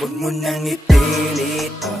Huwag mo nang ipilit oh.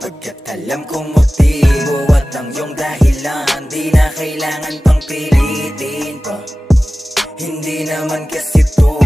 Pagkat alam kong motibo At ang iyong dahilan Di na kailangan pang pilitin pa Hindi naman kasi tunay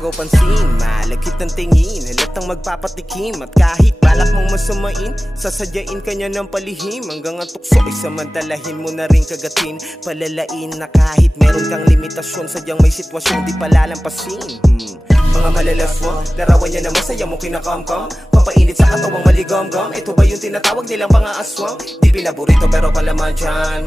ag ag ag agaw pansin Malagkit ng tingin Halatang magpapatikim At kahit balak mong masamain Sasadyain kanya ng palihim Hanggang ang tukso ay samantalahin mo na rin kagatin Palalain na kahit meron kang limitasyon Sadyang may sitwasyon di palalampasin hmm. Mga malalaswang Larawan niya na masaya mo kinakamkam. Pampainit sa katawang maligam-gam. Ito ba yung tinatawag nilang pangaaswang? Di pinaborito pero palaman dyan.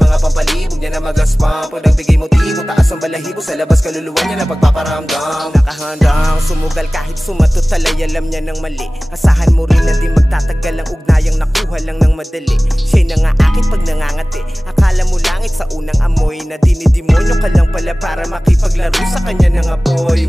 Mga pampalibog niya na magaspam. Pag nagbigay motibo Taas ang balahibo. Sa labas kaluluwa niya na pagpaparamdam Nakahandang sumugal kahit sumato talay Alam niya ng mali. Asahan mo rin na di magtatagal Ang ugnayang nakuha lang ng madali. Siya'y nangaakit pag nangangati. Akala mo langit sa unang amoy Na dinidemonyo ka lang pala Para makipaglaro sa kanya ng apoy.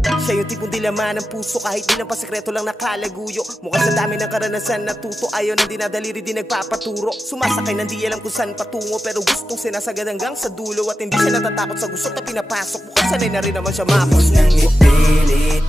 Siya yung tipong dilaman ng puso Kahit di lang pa sekreto lang nakalaguyo. Mukhang sa dami ng karanasan natuto Ayaw nang dinadaliri di nagpapaturo. Sumasakay nang di alam kung saan patungo Pero gustong sinasagad hanggang sa dulo At hindi siya natatakot sa gusto na pinapasok. Mukhang sanay na rin naman siya mapos nang ipilit.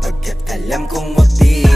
Pagkat alam kong motibo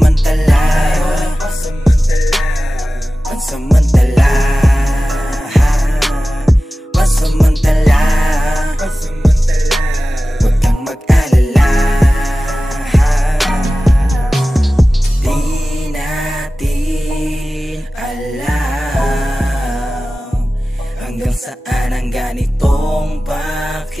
ganitong pakiramdam.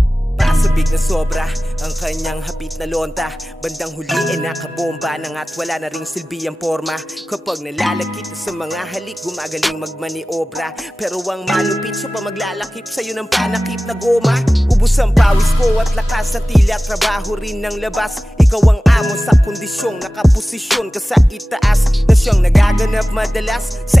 Pasabig na sobra ang kanyang hapit na lonta. Bandang huli ay nakabomba na nga't wala na ring silbi ang forma Kapag nalalakit na sa mga halik Gumagaling magmaniobra. Pero ang malupit siya pa maglalakip Sa'yo ng panakip na goma. Ubus ang pawis ko at lakas na tila Trabaho rin ng labas Ikaw ang amo sa kondisyong Nakaposisyon ka sa itaas. Na siyang nagaganap madalas Sa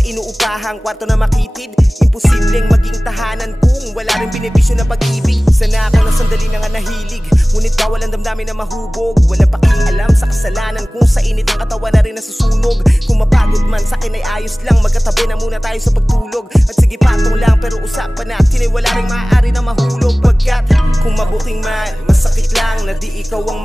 inuupahang kwarto na makitid. Imposibleng maging tahanan kung Wala rin benepisyo na pag-ibig. Sana ako na sandali na nga nahilig. Ngunit bawal ang damdamin na mahubog. Walang pakialam sa kasalanan Kung sa init ng katawan na rin nasusunog. Kung mapagod man sa akin ay ayos lang. Magkatabi na muna tayo sa pagtulog. At sige patong lang pero usapan natin ay wala rin maaari na mahulog. Pagkat kung mabuking man Masakit lang na di ikaw ang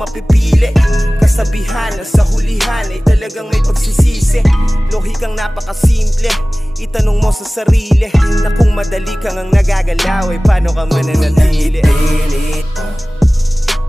mapipili. Kasabihan sa hulihan ay talagang may pagsisisi. Lohikang napakasimple. Itanong mo sa sarili Na kung madali kang ang nagagalaw Ay paano ka mananatili.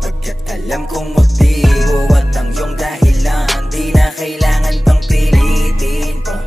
Pagkat alam kong motibo ang iyong dahilan. Di na kailangan pang pilitin pa.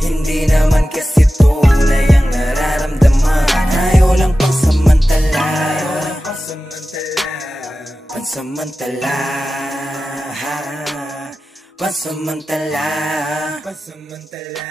Hindi naman kasi tunay ang nararamdaman. Tayo lang pang samantala Pansamantala. Pansamantala.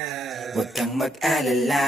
Huwag kang mag-alala